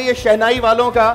ये शहनाई वालों का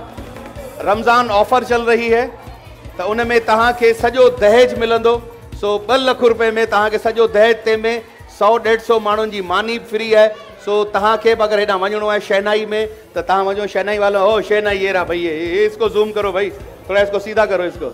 रमज़ान ऑफ़र चल रही है, तो त उन में तव्हांखे सॼो दहेज मिलंदो। सो ॿ लख रुपए में तव्हांखे सॼो दहेज ते में सौ, ॾेढ सौ माण्हुनि जी मानी फ्री है। सो तव्हांखे बि अगरि हेॾां वञिणो आहे शहनाई में, त तव्हां वञो शहनाई वालो, ओ शहनाई, ये रहा भाई, ये इसको जूम करो भाई, थोड़ा इसको सीधा करो इसको।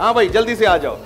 हाँ भाई, जल्दी से आ जाओ।